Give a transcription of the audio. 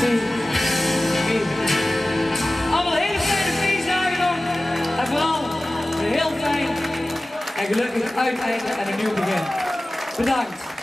10, Allemaal hele fijne feestdagen nog. En vooral een heel fijn en gelukkig uiteinde en een nieuw begin. Bedankt.